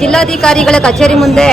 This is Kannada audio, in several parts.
ಜಿಲ್ಲಾಧಿಕಾರಿಗಳ ಕಚೇರಿ ಮುಂದೆ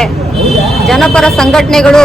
ಜನಪರ ಸಂಘಟನೆಗಳು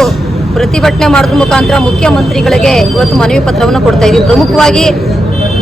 ಪ್ರತಿಭಟನೆ ಮಾಡೋದ್ರ ಮುಖಾಂತರ ಮುಖ್ಯಮಂತ್ರಿಗಳಿಗೆ ಇವತ್ತು ಮನವಿ ಪತ್ರವನ್ನು ಕೊಡ್ತಾ ಇದ್ದೀವಿ. ಪ್ರಮುಖವಾಗಿ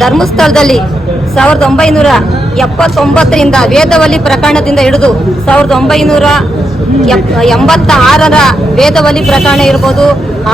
ಧರ್ಮಸ್ಥಳದಲ್ಲಿ ಸಾವಿರದ ಒಂಬೈನೂರ ಎಪ್ಪತ್ತೊಂಬತ್ತರಿಂದ ವೇದವಲ್ಲಿ ಪ್ರಕರಣದಿಂದ ಹಿಡಿದು ಸಾವಿರದ ಒಂಬೈನೂರ ಎಂಬತ್ತ ಆರರ ವೇದವಲ್ಲಿ ಪ್ರಕರಣ ಇರ್ಬೋದು.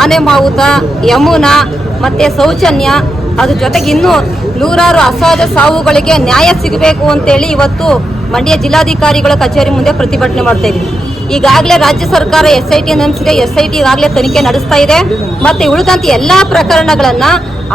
ಆನೆ ಮಾವುತ, ಯಮುನಾ ಮತ್ತೆ ಸೌಜನ್ಯ. ಅದ್ರ ಜೊತೆಗೆ ಇನ್ನೂ ನೂರಾರು ಅಸಹಜ ಸಾವುಗಳಿಗೆ ನ್ಯಾಯ ಸಿಗಬೇಕು ಅಂತೇಳಿ ಇವತ್ತು ಮಂಡ್ಯ ಜಿಲ್ಲಾಧಿಕಾರಿಗಳ ಕಚೇರಿ ಮುಂದೆ ಪ್ರತಿಭಟನೆ ಮಾಡ್ತಾ ಇದ್ದೀವಿ ಈಗಾಗಲೇ ರಾಜ್ಯ ಸರ್ಕಾರ ಎಸ್ ಐ ಟಿ ನೇಮಿಸಿದೆ ಎಸ್ ಐ ಟಿ ಈಗಾಗಲೇ ತನಿಖೆ ನಡೆಸ್ತಾ ಇದೆ. ಮತ್ತೆ ಉಳಿದಂತ ಎಲ್ಲಾ ಪ್ರಕರಣಗಳನ್ನ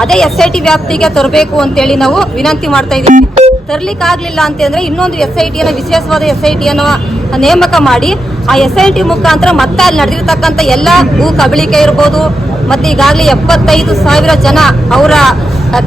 ಅದೇ ಎಸ್ ಐ ಟಿ ವ್ಯಾಪ್ತಿಗೆ ತರಬೇಕು ಅಂತೇಳಿ ನಾವು ವಿನಂತಿ ಮಾಡ್ತಾ ಇದ್ದೀವಿ. ತರ್ಲಿಕ್ಕೆ ಆಗ್ಲಿಲ್ಲ ಅಂತಂದ್ರೆ ಇನ್ನೊಂದು ಎಸ್ ಐ ಟಿಯನ್ನು ವಿಶೇಷವಾದ ಎಸ್ ಐ ಟಿಯನ್ನು ನೇಮಕ ಮಾಡಿ ಆ ಎಸ್ ಐ ಟಿ ಮುಖಾಂತರ ಮತ್ತೆ ಅಲ್ಲಿ ನಡೆದಿರ್ತಕ್ಕಂಥ ಎಲ್ಲ ಭೂ ಕಬಳಿಕೆ ಇರ್ಬೋದು. ಮತ್ತೆ ಈಗಾಗಲೇ ಎಪ್ಪತ್ತೈದು ಸಾವಿರ ಜನ ಅವರ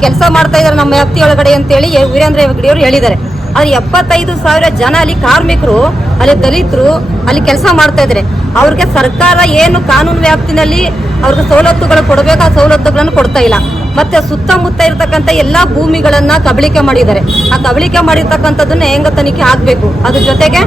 ಕೆಲಸ ಮಾಡ್ತಾ ಇದ್ದಾರೆ ನಮ್ಮ ವ್ಯಾಪ್ತಿಯೊಳಗಡೆ ಅಂತೇಳಿ ವೀರೇಂದ್ರ ಹೆಗ್ಗಡೆ ಅವರು ಹೇಳಿದ್ದಾರೆ. ಆದ್ರೆ ಎಪ್ಪತ್ತೈದು ಸಾವಿರ ಜನ ಅಲ್ಲಿ ಕಾರ್ಮಿಕರು, ಅಲ್ಲಿ ದಲಿತರು ಅಲ್ಲಿ ಕೆಲಸ ಮಾಡ್ತಾ ಇದ್ರೆ. ಅವ್ರಿಗೆ ಸರ್ಕಾರ ಏನು ಕಾನೂನು ವ್ಯಾಪ್ತಿನಲ್ಲಿ ಅವ್ರಿಗೆ ಸವಲತ್ತುಗಳು ಆ ಸವಲತ್ತುಗಳನ್ನು ಕೊಡ್ತಾ ಇಲ್ಲ. ಮತ್ತೆ ಸುತ್ತಮುತ್ತ ಇರತಕ್ಕಂಥ ಎಲ್ಲಾ ಭೂಮಿಗಳನ್ನ ಕಬಳಿಕೆ ಮಾಡಿದ್ದಾರೆ. ಆ ಕಬಳಿಕೆ ಮಾಡಿರ್ತಕ್ಕಂಥದ್ದನ್ನ ಹೆಂಗ ತನಿಖೆ ಆಗ್ಬೇಕು? ಅದ್ರ ಜೊತೆಗೆ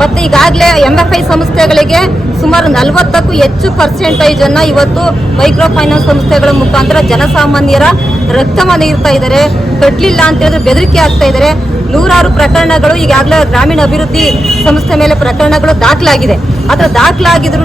ಮತ್ತೆ ಈಗಾಗಲೇ ಎಂ ಎಫ್ ಐ ಸಂಸ್ಥೆಗಳಿಗೆ ಸುಮಾರು ನಲವತ್ತಕ್ಕೂ ಹೆಚ್ಚು ಪರ್ಸೆಂಟೇಜ್ ಅನ್ನ ಇವತ್ತು ಮೈಕ್ರೋ ಫೈನಾನ್ಸ್ ಸಂಸ್ಥೆಗಳ ಮುಖಾಂತರ ಜನಸಾಮಾನ್ಯರ ರಕ್ತವನ್ನು ನೀರ್ತಾ ಇದ್ದಾರೆ ಕಟ್ಲಿಲ್ಲ ಅಂತ ಹೇಳಿದ್ರೆ ಬೆದರಿಕೆ ಆಗ್ತಾ ಇದ್ದಾರೆ ನೂರಾರು ಪ್ರಕರಣಗಳು ಈಗಾಗಲೇ ಗ್ರಾಮೀಣ ಅಭಿವೃದ್ಧಿ ಸಂಸ್ಥೆ ಮೇಲೆ ಪ್ರಕರಣಗಳು ದಾಖಲಾಗಿದೆ. ಅದರ ದಾಖಲಾಗಿದ್ರು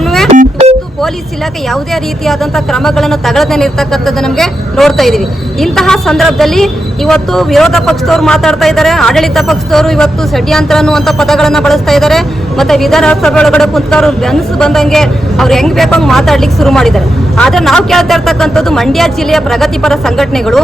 ಪೊಲೀಸ್ ಇಲಾಖೆ ಯಾವುದೇ ರೀತಿಯಾದಂತಹ ಕ್ರಮಗಳನ್ನು ತಗೊಳ್ಳದೇ ಇರ್ತಕ್ಕಂಥದ್ದು ನಮಗೆ ನೋಡ್ತಾ ಇದೀವಿ. ಇಂತಹ ಸಂದರ್ಭದಲ್ಲಿ ಇವತ್ತು ವಿರೋಧ ಪಕ್ಷದವರು ಮಾತಾಡ್ತಾ ಇದ್ದಾರೆ, ಆಡಳಿತ ಪಕ್ಷದವರು ಇವತ್ತು ಷಡ್ಯಂತ್ರ ಅನ್ನುವಂತ ಪದಗಳನ್ನ ಬಳಸ್ತಾ ಇದ್ದಾರೆ, ಮತ್ತೆ ವಿಧಾನಸಭೆ ಒಳಗಡೆ ಕುಂತವ್ರು ಬೆನ್ಸು ಬಂದಂಗೆ ಅವ್ರು ಹೆಂಗ್ ಬೇಕೋ ಹಂಗ್ ಮಾತಾಡ್ಲಿಕ್ಕೆ ಶುರು ಮಾಡಿದ್ದಾರೆ. ಆದ್ರೆ ನಾವು ಕೇಳ್ತಾ ಇರ್ತಕ್ಕಂಥದ್ದು ಮಂಡ್ಯ ಜಿಲ್ಲೆಯ ಪ್ರಗತಿಪರ ಸಂಘಟನೆಗಳು,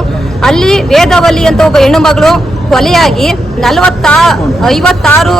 ಅಲ್ಲಿ ವೇದವಲ್ಲಿ ಅಂತ ಒಬ್ಬ ಹೆಣ್ಣು ಮಗಳು ಕೊಲೆಯಾಗಿ ನಲವತ್ತ, ಐವತ್ತಾರು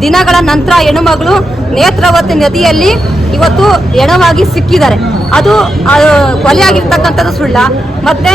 ದಿನಗಳ ನಂತರ ಹೆಣ್ಣುಮಗಳು ನೇತ್ರಾವತಿ ನದಿಯಲ್ಲಿ ಇವತ್ತು ಹೆಣವಾಗಿ ಸಿಕ್ಕಿದ್ದಾರೆ. ಅದು ಕೊಲೆಯಾಗಿರ್ತಕ್ಕಂಥದ್ದು ಸುಳ್ಳ. ಮತ್ತೆ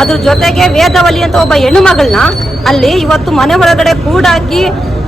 ಅದ್ರ ಜೊತೆಗೆ ವೇದವಲಿ ಅಂತ ಒಬ್ಬ ಹೆಣ್ಣುಮಗಳನ್ನ ಅಲ್ಲಿ ಇವತ್ತು ಮನೆ ಒಳಗಡೆ ಕೂಡಾಕಿ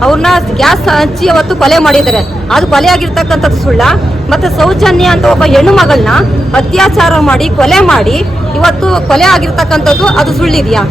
ಅವ್ರನ್ನ ಗ್ಯಾಸ್ ಹಂಚಿ ಅವತ್ತು ಕೊಲೆ ಮಾಡಿದ್ದಾರೆ. ಅದು ಕೊಲೆಯಾಗಿರ್ತಕ್ಕಂಥದ್ದು ಸುಳ್ಳ. ಮತ್ತೆ ಸೌಜನ್ಯ ಅಂತ ಒಬ್ಬ ಹೆಣ್ಣು ಮಗಳನ್ನ ಅತ್ಯಾಚಾರ ಮಾಡಿ, ಕೊಲೆ ಮಾಡಿ, ಇವತ್ತು ಕೊಲೆ ಆಗಿರ್ತಕ್ಕಂಥದ್ದು ಅದು ಸುಳ್ಳಿದೆಯಾ?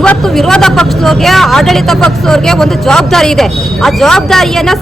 ಇವತ್ತು ವಿರೋಧ ಪಕ್ಷದವ್ರಿಗೆ, ಆಡಳಿತ ಪಕ್ಷದವ್ರಿಗೆ ಒಂದು ಜವಾಬ್ದಾರಿ ಇದೆ. ಆ ಜವಾಬ್ದಾರಿಯನ್ನ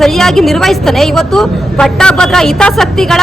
ಸರಿಯಾಗಿ ನಿರ್ವಹಿಸ್ತಾನೆ. ಇವತ್ತು ಪಟ್ಟಭದ್ರ ಹಿತಾಸಕ್ತಿಗಳ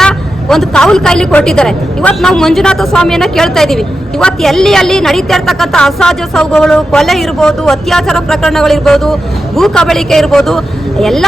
ಒಂದು ಕಾವಲು ಕಾಯಿಲೆ ಕೊಟ್ಟಿದ್ದಾರೆ. ಇವತ್ತು ನಾವು ಮಂಜುನಾಥ ಸ್ವಾಮಿಯನ್ನ ಕೇಳ್ತಾ ಇದೀವಿ ಇವತ್ತು ಎಲ್ಲಿ ಅಲ್ಲಿ ನಡೀತಾ ಇರ್ತಕ್ಕಂಥ ಅಸಹಜ ಸಾವುಗಳು ಕೊಲೆ ಇರ್ಬೋದು, ಅತ್ಯಾಚಾರ ಪ್ರಕರಣಗಳಿರ್ಬೋದು, ಭೂ ಕಬಳಿಕೆ ಇರ್ಬೋದು, ಎಲ್ಲ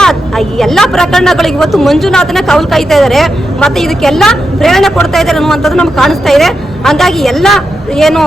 ಎಲ್ಲ ಪ್ರಕರಣಗಳು ಇವತ್ತು ಮಂಜುನಾಥನ ಕಾವಲು ಕಾಯ್ತಾ ಇದ್ದಾರೆ. ಮತ್ತೆ ಇದಕ್ಕೆಲ್ಲ ಪ್ರೇರಣೆ ಕೊಡ್ತಾ ಇದ್ದಾರೆ ಅನ್ನುವಂಥದ್ದು ನಮ್ಗೆ ಕಾಣಿಸ್ತಾ ಇದೆ. ಹಂಗಾಗಿ ಎಲ್ಲ ಏನು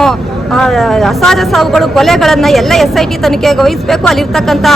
ಅಸಹಜ ಸಾವುಗಳು, ಕೊಲೆಗಳನ್ನ ಎಲ್ಲ ಎಸ್ ಐ ಟಿ ತನಿಖೆಗೆ ವಹಿಸಬೇಕು. ಅಲ್ಲಿರ್ತಕ್ಕಂಥ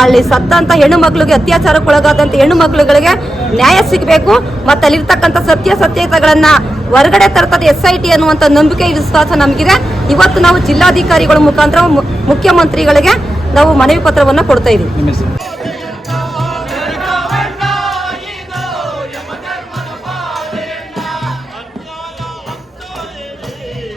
ಅಲ್ಲಿ ಸತ್ತಂತ ಹೆಣ್ಣು ಮಕ್ಕಳಿಗೆ ಅತ್ಯಾಚಾರಕ್ಕೊಳಗಾದಂತ ಹೆಣ್ಣು ಮಕ್ಕಳುಗಳಿಗೆ ನ್ಯಾಯ ಸಿಗಬೇಕು. ಮತ್ತೆ ಸತ್ಯ ಸತ್ಯಾಸತ್ಯತೆಗಳನ್ನ ಹೊರಗಡೆ ತರ್ತದೆ ಎಸ್ ಐ ಟಿ ಅನ್ನುವಂಥ ನಂಬಿಕೆ ವಿಶ್ವಾಸ ನಮಗಿದೆ. ಇವತ್ತು ನಾವು ಜಿಲ್ಲಾಧಿಕಾರಿಗಳ ಮುಖಾಂತರ ಮುಖ್ಯಮಂತ್ರಿಗಳಿಗೆ ನಾವು ಮನವಿ ಪತ್ರವನ್ನು ಕೊಡ್ತಾ ಹೆಸರು